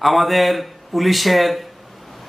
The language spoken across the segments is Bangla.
আমাদের পুলিশের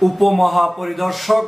উপমহাপরিদর্শক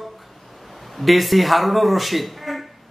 ডিসি হারুনুর রশিদ।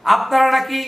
আপনারা নাকি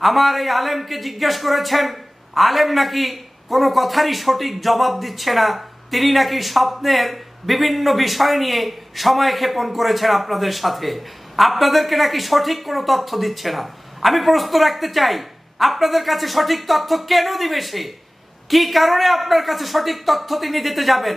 আমার এই আলেমকে জিজ্ঞেস করেছেন? আলেম নাকি কোনো কথারই সঠিক জবাব দিচ্ছে না? তিনি নাকি স্বপ্নের বিভিন্ন বিষয় নিয়ে সময় ক্ষেপণ করেছেন আপনাদের সাথে। আপনাদেরকে নাকি সঠিক কোনো তথ্য দিচ্ছে না? আমি প্রশ্ন রাখতে চাই, আপনাদের কাছে সঠিক তথ্য কেন দিবে সে? কি কারণে আপনার কাছে সঠিক তথ্য তিনি দিতে যাবেন?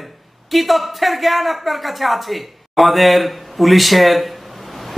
কি তথ্যের জ্ঞান আপনার কাছে আছে? আমাদের পুলিশের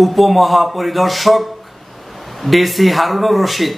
উপমহাপরিদর্শক ডিসি হারুনুর রশিদ,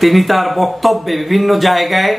তিনি তার বক্তব্যে বিভিন্ন জায়গায়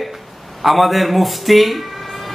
আমাদের মুফতি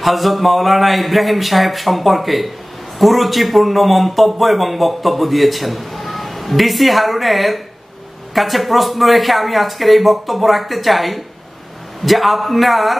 হজরত মাওলানা ইব্রাহিম সাহেব সম্পর্কে কুরুচিপূর্ণ মন্তব্য এবং বক্তব্য দিয়েছেন। ডিসি হারুনের কাছে প্রশ্ন রেখে আমি আজকের এই বক্তব্য রাখতে চাই যে আপনার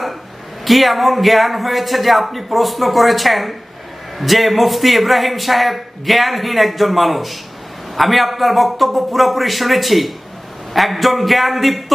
কি এমন জ্ঞান হয়েছে যে আপনি প্রশ্ন করেছেন যে মুফতি ইব্রাহিম সাহেব জ্ঞানহীন একজন মানুষ? আমি আপনার বক্তব্য পুরোপুরি শুনেছি। একজন জ্ঞানদীপ্ত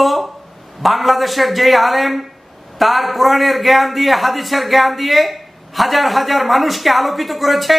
বাংলাদেশের যেই আলেম, তার কোরআনের জ্ঞান দিয়ে, হাদিসের জ্ঞান দিয়ে হাজার হাজার মানুষকে আলোকিত করেছে,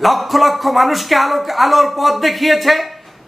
লক্ষ লক্ষ মানুষকে আলো আলোর পথ দেখিয়েছে।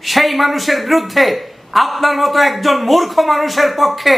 সেই মানুষের বিরুদ্ধে আপনার মতো একজন মূর্খ মানুষের পক্ষে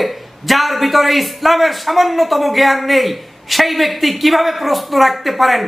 যার ভিতরে ইসলামের সামান্যতম জ্ঞান নেই, সেই ব্যক্তি কীভাবে প্রশ্ন রাখতে পারেন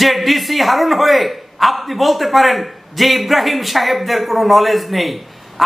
যে ডিসি হারুন হয়ে আপনি বলতে পারেন যে ইব্রাহিম সাহেবদের কোনো নলেজ নেই?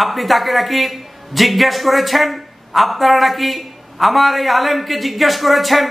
আপনি তাকে নাকি জিজ্ঞেস করেছেন? আপনারা নাকি আমার এই আলেমকে জিজ্ঞেস করেছেন?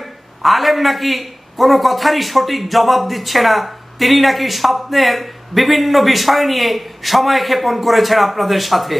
আলেম নাকি কোনো কথারই সঠিক জবাব দিচ্ছে না? তিনি নাকি স্বপ্নের বিভিন্ন বিষয় নিয়ে সময় ক্ষেপণ করেছেন আপনাদের সাথে?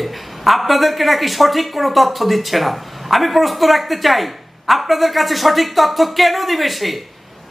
আপনাদেরকে নাকি সঠিক কোনো তথ্য দিচ্ছে না? আমি প্রশ্ন রাখতে চাই, আপনাদের কাছে সঠিক তথ্য কেন দিবে সে?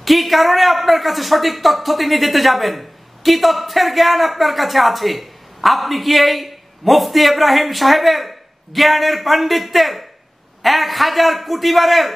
কি কারণে আপনার কাছে সঠিক তথ্য তিনি দিতে যাবেন? কি তথ্যের জ্ঞান আপনার কাছে আছে? আপনি কি এই মুফতি ইব্রাহিম সাহেবের জ্ঞানের পাণ্ডিত্যের এক হাজার কোটিবারের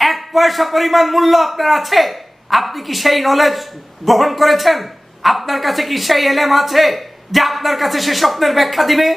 এক পয়সা পরিমাণ মূল্য আপনার আছে? আপনি কি সেই নলেজ গ্রহণ করেছেন? আপনার কাছে কি সেই এলেম আছে যে আপনার কাছে সে স্বপ্নের ব্যাখ্যা দিবে?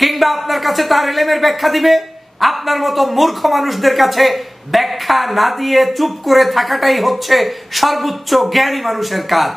কিংবা আপনার কাছে তার এলেমের ব্যাখ্যা দিবে? আপনার মতো মূর্খ মানুষদের কাছে ব্যাখ্যা না দিয়ে চুপ করে থাকাটাই হচ্ছে সর্বোচ্চ জ্ঞানী মানুষের কাজ।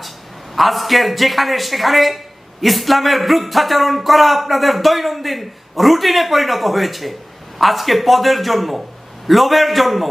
আজকের যেখানে সেখানে ইসলামের বৃদ্ধাচরণ করা আপনাদের দৈনন্দিন রুটিনে পরিণত হয়েছে। আজকে পদের জন্য, লোভের জন্য,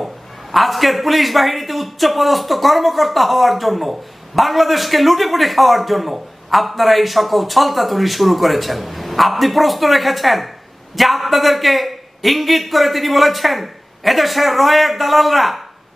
আজকের পুলিশ বাহিনীতে উচ্চ পদস্থ কর্মকর্তা হওয়ার জন্য, বাংলাদেশকে লুটেপুটে খাওয়ার জন্য আপনারা এই সকল ছলতাতুরি শুরু করেছেন। আপনি প্রশ্ন রেখেছেন যে আপনাদেরকে ইঙ্গিত করে তিনি বলেছেন, এদেশের রয়ের দালালরা,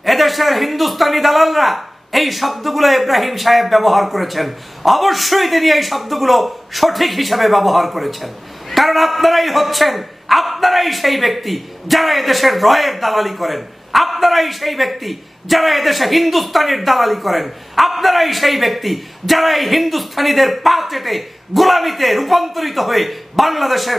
এদেশের হিন্দুস্তানি দালালরা এই শব্দগুলো ইব্রাহিম সাহেব ব্যবহার করেছেন। অবশ্যই তিনি এই শব্দগুলো সঠিক হিসাবে ব্যবহার করেছেন। কারণ আপনারাই হচ্ছেন, আপনারাই সেই ব্যক্তি যারা এদেশের রয়ের দালালি করেন। আপনারাই সেই ব্যক্তি যারা এদেশে হিন্দুস্তানির দালালি করেন। আপনারাই সেই ব্যক্তি যারা এই হিন্দুস্তানিদের পা চেটে গোলামিতে রূপান্তরিত হয়ে বাংলাদেশের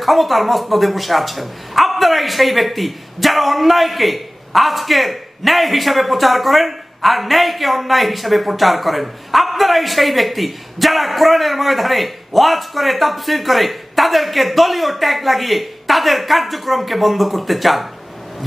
ক্ষমতার মসনদে বসে আছেন। আপনারাই সেই ব্যক্তি যারা অন্যায়কে আজকের ন্যায় হিসেবে প্রচার করেন আর ন্যায়কে অন্যায় হিসেবে প্রচার করেন। আপনারাই সেই ব্যক্তি যারা কোরআনের ময়দানে ওয়াজ করে, তাফসির করে, তাদেরকে দলীয় ট্যাগ লাগিয়ে তাদের কার্যক্রমকে বন্ধ করতে চান।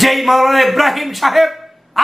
যেই মাওলানা ইব্রাহিম সাহেব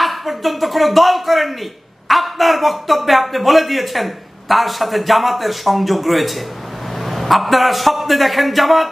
আজ পর্যন্ত কোনো দল করেননি, আপনার বক্তব্যে আপনি বলে দিয়েছেন, তার সাথে জামাতের সংযোগ রয়েছে। আপনারা স্বপ্নে দেখেন জামাত,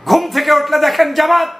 ঘুম থেকে উঠলে দেখেন জামাত,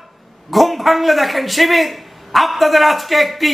ঘুম ভাঙলে দেখেন শিবির। আপনাদের আজকে একটি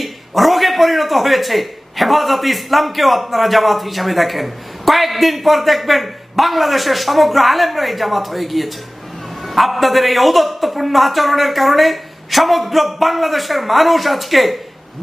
রোগে পরিণত হয়েছে, হেফাজতে ইসলামকেও আপনারা জামাত হিসাবে দেখেন। কয়েকদিন পর দেখবেন বাংলাদেশের সমগ্র আলেমরাই জামাত হয়ে গিয়েছে। আপনাদের এই ঔদত্তপূর্ণ আচরণের কারণে সমগ্র বাংলাদেশের মানুষ আজকে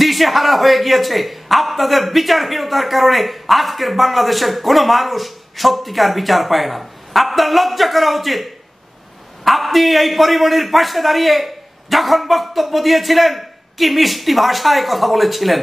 দিশে হারা হয়ে গিয়েছে। আপনাদের বিচারহীনতার কারণে আজকের বাংলাদেশের কোনো মানুষ সত্যিকার বিচার পায় না। আপনার লজ্জা করা উচিত। আপনি এই পরিমণির পাশে দাঁড়িয়ে যখন বক্তব্য দিয়েছিলেন, কি মিষ্টি ভাষায় কথা বলেছিলেন।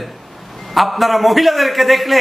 আপনারা মহিলাদেরকে দেখলে,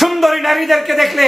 সুন্দরী নারীদেরকে দেখলে,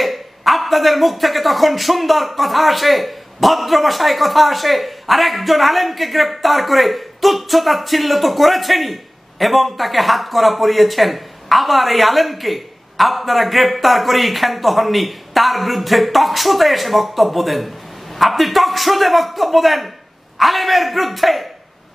আপনাদের মুখ থেকে তখন সুন্দর কথা আসে ভদ্র ভাষায় কথা আসে, আর একজন আলেমকে গ্রেপ্তার করে তুচ্ছ তো করেছেনই এবং তাকে হাত করা পরিয়েছেন। আবার এই আলেমকে আপনারা গ্রেপ্তার করেই ক্ষান্ত হননি। তার বিরুদ্ধে টকশোতে এসে বক্তব্য দেন। আপনি টকশোতে বক্তব্য দেন। আলেমের বিরুদ্ধে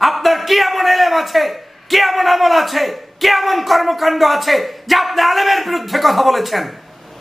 আপনার কি এমন এলেম আছে? কি এমন আমল আছে? কি এমন কর্মকাণ্ড আছে যে আপনি আলেমের বিরুদ্ধে কথা বলেছেন?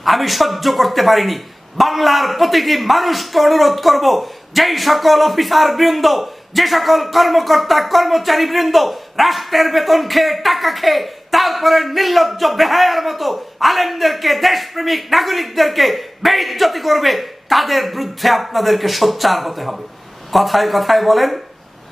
আমি সহ্য করতে পারিনি। বাংলার প্রতিটি মানুষকে অনুরোধ করব, যেই সকল অফিসার বৃন্দ যে সকল কর্মকর্তা, কর্মচারী বৃন্দ রাষ্ট্রের বেতন খেয়ে, টাকা খেয়ে, তারপরে নির্লজ্জ বেহায়ার মতো আলেমদেরকে, দেশপ্রেমিক নাগরিকদেরকে বেইজ্জতি করবে, তাদের বিরুদ্ধে আপনাদেরকে সোচ্চার হতে হবে। কথায় কথায় বলেন,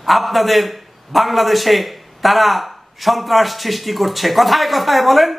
আপনাদের বাংলাদেশে তারা সন্ত্রাস সৃষ্টি করছে। কথায় কথায় বলেন,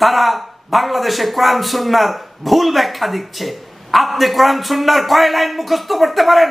তারা বাংলাদেশে কোরআন, সুন্নার ভুল ব্যাখ্যা দিচ্ছে। আপনি কোরআন, সুন্নার কয় লাইন মুখস্থ করতে পারেন?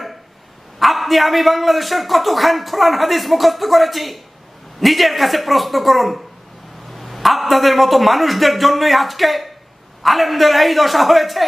আপনি আমি বাংলাদেশের কতখান কোরআন, হাদিস মুখস্থ করেছি? নিজের কাছে প্রশ্ন করুন। আপনাদের মতো মানুষদের জন্যই আজকে আলেমদের এই দশা হয়েছে।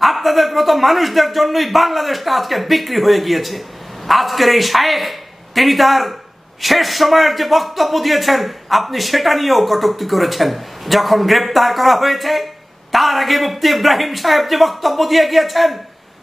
আপনাদের মতো মানুষদের জন্যই বাংলাদেশটা আজকে বিক্রি হয়ে গিয়েছে। আজকের এই শায়েখ, তিনি তার শেষ সময়ের যে বক্তব্য দিয়েছেন, আপনি সেটা নিয়েও কটুক্তি করেছেন। যখন গ্রেপ্তার করা হয়েছে, তার আগে মুফতি ইব্রাহিম সাহেব যে বক্তব্য দিয়ে গিয়েছেন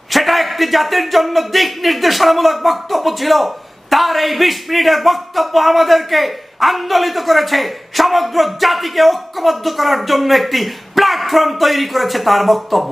সেটা একটি জাতির জন্য দিক নির্দেশনামূলক বক্তব্য ছিল, তার এই বিশ মিনিটের বক্তব্য আমাদেরকে আন্দোলিত করেছে, সমগ্র জাতিকে ঐক্যবদ্ধ করার জন্য একটি প্ল্যাটফর্ম তৈরি করেছে তার বক্তব্য।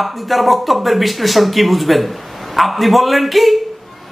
আপনি তার বক্তব্যের বিশ্লেষণ কি বুঝবেন? আপনি বললেন কি,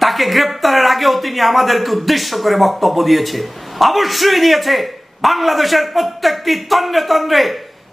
তাকে গ্রেপ্তারের আগেও তিনি আমাদেরকে উদ্দেশ্য করে বক্তব্য দিয়েছে। অবশ্যই দিয়েছে। বাংলাদেশের প্রত্যেকটি তন্দ্রে তন্দ্রে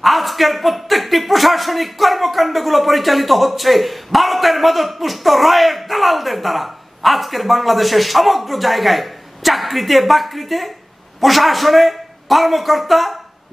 আজকের প্রত্যেকটি প্রশাসনিক কর্মকাণ্ডগুলো পরিচালিত হচ্ছে ভারতের মদত পুষ্ট রয়ের দালালদের দ্বারা। আজকের বাংলাদেশের সমগ্র জায়গায় চাকরিতে, বাকরিতে প্রশাসনে কর্মকর্তা,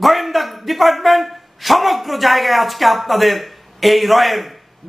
গোয়েন্দা ডিপার্টমেন্ট সমগ্র জায়গায় আজকে আপনাদের এই রয়ের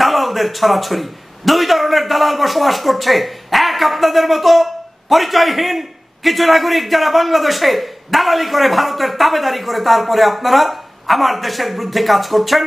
দালালদের ছড়াছড়ি। দুই ধরনের দালাল বসবাস করছে। এক আপনাদের মতো পরিচয়হীন কিছু নাগরিক যারা বাংলাদেশে দালালি করে, ভারতের তাবেদারি করে, তারপরে আপনারা আমার দেশের বিরুদ্ধে কাজ করছেন।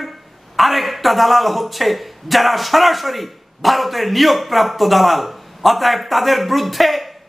আরেকটা দালাল হচ্ছে যারা সরাসরি ভারতের নিয়োগপ্রাপ্ত দালাল। অতএব তাদের বিরুদ্ধে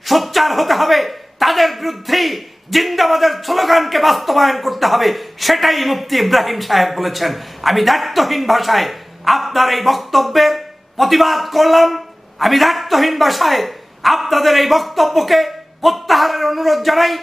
সোচ্চার হতে হবে। তাদের বিরুদ্ধেই জিন্দাবাদের স্লোগানকে বাস্তবায়ন করতে হবে। সেটাই মুফতি ইব্রাহিম সাহেব বলেছেন। আমি দায়িত্বহীন ভাষায় আপনার এই বক্তব্যের প্রতিবাদ করলাম। আমি দায়িত্বহীন ভাষায় আপনাদের এই বক্তব্যকে প্রত্যাহারের অনুরোধ জানাই।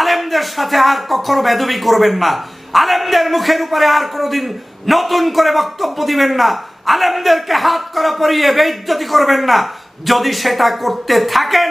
আলেমদের সাথে আর কখনো বেদবি করবেন না। আলেমদের মুখের উপরে আর কোনোদিন নতুন করে বক্তব্য দিবেন না। আলেমদেরকে হাত করা পরিয়ে বেইজ্জতি করবেন না। যদি সেটা করতে থাকেন,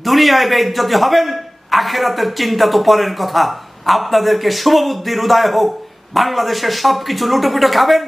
দুনিয়ায় বেইজ্জতি হবেন, আখেরাতের চিন্তা তো পরের কথা। আপনাদেরকে শুভবুদ্ধির উদয় হোক, বাংলাদেশের সবকিছু লুটোপুটো খাবেন।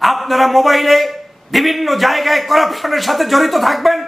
আপনারা মোবাইলে বিভিন্ন জায়গায় করাপশনের সাথে জড়িত থাকবেন।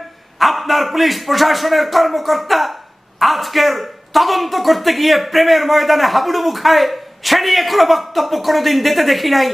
আপনার পুলিশ প্রশাসনের কর্মকর্তা আজকের তদন্ত করতে গিয়ে প্রেমের ময়দানে হাবুডুবু খায়। সে নিয়ে কোনো বক্তব্য কোনোদিন দিতে দেখি নাই।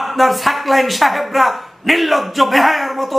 আপনার সাকলাইন সাহেবরা নির্লজ্জ বেহায়ার মতো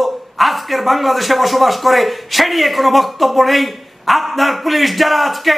আজকের বাংলাদেশে বসবাস করে, সে নিয়ে কোনো বক্তব্য নেই। আপনার পুলিশ যারা আজকে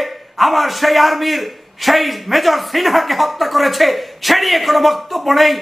আমার সেই আর্মির, সেই মেজর সিনহাকে হত্যা করেছে, সে নিয়ে কোনো বক্তব্য নেই।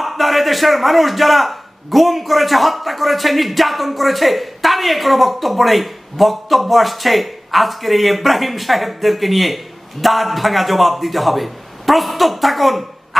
আপনার দেশের মানুষ যারা গুম করেছে, হত্যা করেছে, নির্যাতন করেছে, তা নিয়ে কোনো বক্তব্য নেই। বক্তব্য আসছে আজকের এই ইব্রাহিম সাহেবদেরকে নিয়ে। দাঁত ভাঙা জবাব দিতে হবে। প্রস্তুত থাকুন।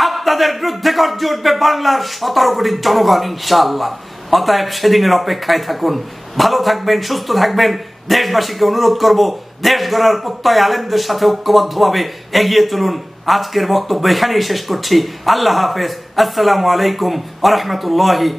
আপনাদের বিরুদ্ধে গর্জে উঠবে বাংলার সতেরো কোটি জনগণ, ইনশাআল্লাহ। অতএব সেদিনের অপেক্ষায় থাকুন। ভালো থাকবেন, সুস্থ থাকবেন। দেশবাসীকে অনুরোধ করব, দেশ গড়ার প্রত্যয় আলেমদের সাথে ঐক্যবদ্ধভাবে এগিয়ে চলুন। আজকের বক্তব্য এখানেই শেষ করছি। আল্লাহ হাফেজ। আসসালামু আলাইকুম আ রহমতুল্লাহি